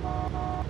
Show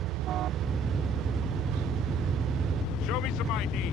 me some ID.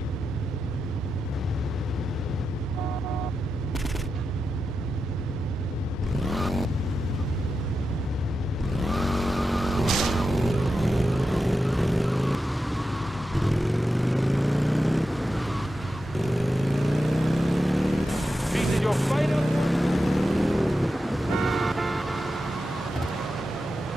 These are your final...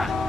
Ah!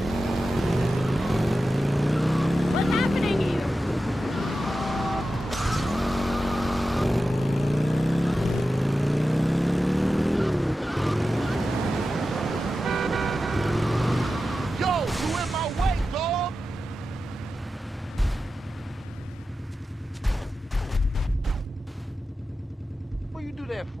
there for?